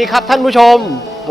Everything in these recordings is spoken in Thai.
ดีครับท่านผู้ชม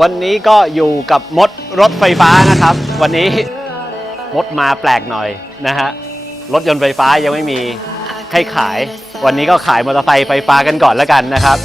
วันนี้ก็อยู่กับมดรถไฟฟ้านะครับ วันนี้มดมาแปลกหน่อยนะฮะรถยนต์ไฟฟ้ายังไม่มีให้ขาย วันนี้ก็ขายมอเตอร์ไซค์ไฟฟ้ากันก่อนแล้วกันนะครับ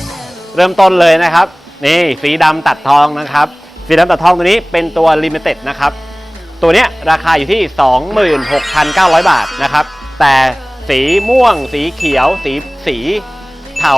เริ่มต้นเลยนะครับ นี่สีดำตัดทองนะครับ สีดำตัดทองตัวนี้เป็นตัว Limited นะครับ ตัวเนี้ยราคาอยู่ที่ 26,900 บาทนะครับ แต่สีม่วง สีเขียว สีสีเทา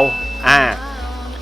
อ่า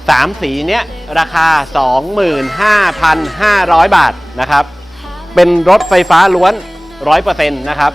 สามสีเนี้ยราคา 25,500 บาทนะครับ เป็นรถไฟฟ้าล้วน 100%นะครับ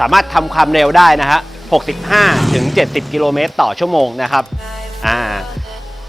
สามารถทำความเร็วได้นะฮะ 65 ถึง 70 กิโลเมตรต่อชั่วโมงนะครับ อ่า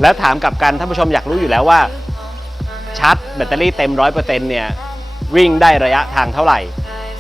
แล้วถามกับกันท่านผู้ชมอยากรู้อยู่แล้วว่าชาร์จแบตเตอรี่เต็ม 100%เนี่ย วิ่งได้ระยะทางเท่าไหร่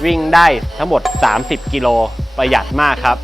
วิ่งได้ทั้งหมด 30 กิโลประหยัดมากครับ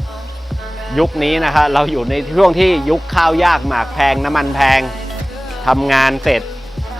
ยุคนี้นะฮะเราอยู่ในช่วงที่ยุคข้าวยากหมากแพงน้ำมันแพงทำงานเสร็จ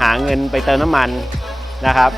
หาเงินไปเติมน้ำมันนะครับ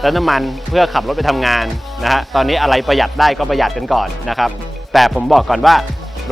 เติมน้ำมันเพื่อขับรถไปทำงานนะฮะตอนนี้อะไรประหยัดได้ก็ประหยัดกันก่อนนะครับ แต่ผมบอกก่อนว่า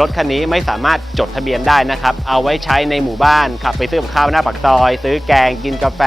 รถคันนี้ไม่สามารถจดทะเบียนได้นะครับ เอาไว้ใช้ในหมู่บ้าน ขับไปซื้อข้าวหน้าปากซอย ซื้อแกงกินกาแฟ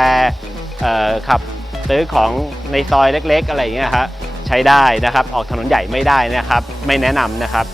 เอ่อขับซื้อของในซอยเล็ก ๆ อะไรอย่างเงี้ยฮะใช้ได้นะครับ ออกถนนใหญ่ไม่ได้นะครับ ไม่แนะนำนะครับ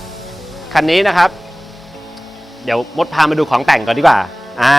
คันนี้นะครับ เดี๋ยวมดพามาดูของแต่งก่อนดีกว่า อ่า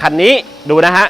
คันนี้ดูนะฮะ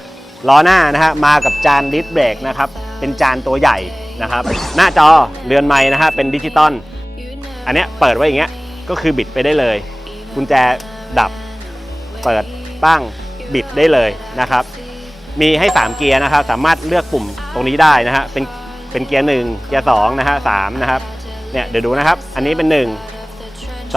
ล้อหน้านะฮะมากับจานดิสเบรกนะครับ เป็นจานตัวใหญ่นะครับ หน้าจอเรือนไม้นะฮะเป็นดิจิตอลอันเนี้ยเปิดไว้อย่างเงี้ยก็คือบิดไปได้เลยกุญแจดับเปิดตั้งบิดได้เลยนะครับ มีให้ 3 เกียร์นะครับ สามารถเลือกปุ่มตรงนี้ได้นะฮะเป็นเป็นเกียร์หนึ่งเกียร์สองนะฮะสามนะครับ เนี่ย เดี๋ยวดูนะครับ อันนี้เป็น 1 2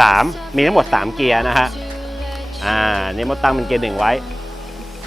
3 มีทั้งหมด 3 เกียร์นะฮะ อ่า นี่มดตั้งเป็นเกียร์หนึ่งไว้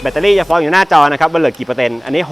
แบตเตอรี่จะฟ้องอยู่หน้าจอนะครับว่าเหลือกี่เปอร์เซ็นต์ อันนี้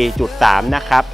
64.3 นะครับ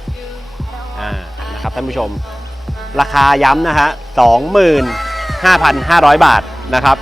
อ่า นะครับท่านผู้ชม ราคาย้ำนะฮะ 25,500 บาทนะครับ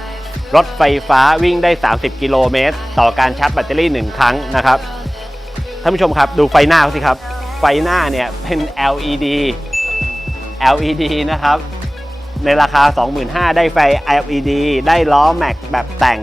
รถไฟฟ้าวิ่งได้ 30 กิโลเมตร ต่อการชาร์จแบตเตอรี่ 1 ครั้งนะครับ ท่านผู้ชมครับ ดูไฟหน้าเขาสิครับ ไฟหน้าเนี่ยเป็น LED LED นะครับ ในราคา 25,000 ได้ไฟ LED ได้ล้อแม็กแบบแต่ง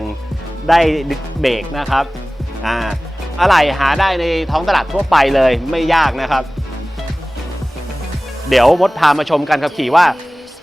ได้ดิสเบรกนะครับอ่าอะไรหาได้ในท้องตลาดทั่วไปเลยไม่ยากนะครับ เดี๋ยวมดพามาชมกันขับขี่ว่า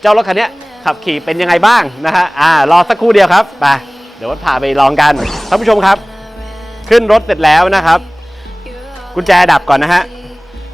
เจ้ารถคันเนี้ยขับขี่เป็นยังไงบ้างนะฮะอ่ารอสักครู่เดียวครับไปเดี๋ยวมดพาไปลองกันท่านผู้ชมครับ ขึ้นรถเสร็จแล้วนะครับ กุญแจดับก่อนนะฮะ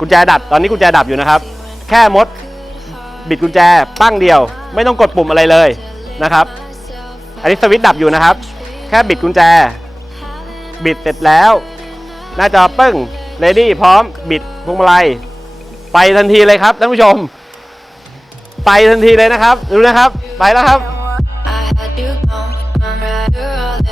กุญแจดับตอนนี้กุญแจดับอยู่นะครับ แค่มดบิดกุญแจปั้งเดียว ไม่ต้องกดปุ่มอะไรเลยนะครับ อันนี้สวิตช์ดับอยู่นะครับ แค่บิดกุญแจ บิดเสร็จแล้วหน้าจอปึ้งเรดี้พร้อมบิดพวงมาลัย ไปทันทีเลยครับท่านผู้ชม ไปทันทีเลยนะครับดูนะครับ ไปแล้วครับ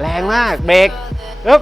แรงมากเบรกปึ๊บ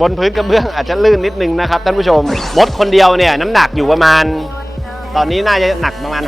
บนพื้นกระเบื้องอาจจะลื่นนิดนึงนะครับท่านผู้ชม มดคนเดียวเนี่ยน้ำหนักอยู่ประมาณ ตอนนี้น่าจะหนักประมาณ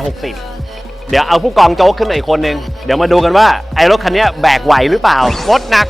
60 เดี๋ยวเอาผู้กองโจ๊กขึ้นมาอีกคนนึง เดี๋ยวมาดูกันว่าไอ้รถคันเนี้ยแบกไหวหรือเปล่า มดหนัก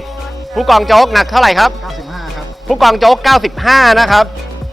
60 ผู้กองโจ๊กหนักเท่าไหร่ครับ 95 ครับ ผู้กองโจ๊ก 95 นะครับ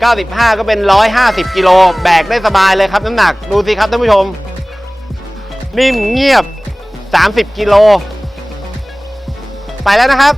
95 ก็เป็น 150 กิโลแบกได้สบายเลยครับน้ำหนักดูสิครับท่านผู้ชม นิ่มเงียบ 30 กิโล ไปแล้วนะครับ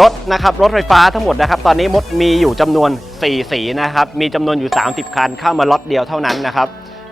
รถนะครับรถไฟฟ้าทั้งหมดนะครับตอนนี้มดมีอยู่จำนวน 4 สีนะครับมีจำนวนอยู่ 30 คันเข้ามาล็อตเดียวเท่านั้นนะครับ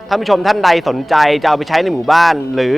ท่านผู้ชมท่านใดสนใจจะเอาไปใช้ในหมู่บ้าน หรือ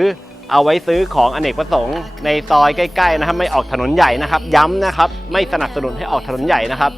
เอาไว้ซื้อของอเนกประสงค์ในซอยใกล้ๆนะครับไม่ออกถนนใหญ่นะครับ ย้ำนะครับไม่สนับสนุนให้ออกถนนใหญ่นะครับ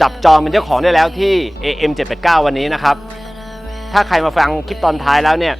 จับจองเป็นเจ้าของได้แล้วที่ AM 789วันนี้นะครับถ้าใครมาฟังคลิปตอนท้ายแล้วเนี่ย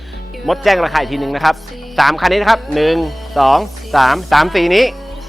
มดแจ้งราคาอีกทีหนึ่งนะครับ3คันนี้นะครับ 1 2 3 3สีนี้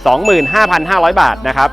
25,500 บาทนะครับ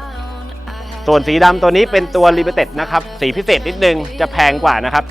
ส่วนสีดำตัวนี้เป็นตัว Limited นะครับ สีพิเศษนิดนึงจะแพงกว่านะครับ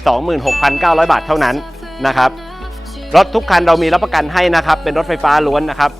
26,900 บาทเท่านั้นนะครับ รถทุกคันเรามีรับประกันให้นะครับ เป็นรถไฟฟ้าล้วนนะครับ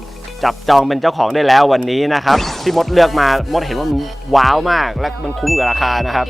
จับจองเป็นเจ้าของได้แล้ววันนี้นะครับ ที่มดเลือกมามดเห็นว่ามันว้าวมาก และมันคุ้มกับราคานะครับ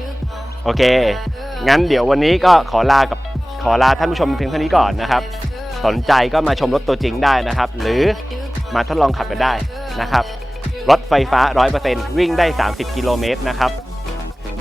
โอเค งั้นเดี๋ยววันนี้ก็ขอลากับขอลาท่านผู้ชมเพียงเท่านี้ก่อนนะครับ สนใจก็มาชมรถตัวจริงได้นะครับ หรือมาทดลองขับกันได้นะครับ รถไฟฟ้า 100%วิ่งได้ 30 กิโลเมตรนะครับ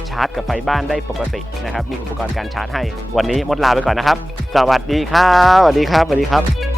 ชาร์จกับไฟบ้านได้ปกตินะครับ มีอุปกรณ์การชาร์จให้ วันนี้มดลาไปก่อนนะครับ สวัสดีครับ สวัสดีครับ สวัสดีครับ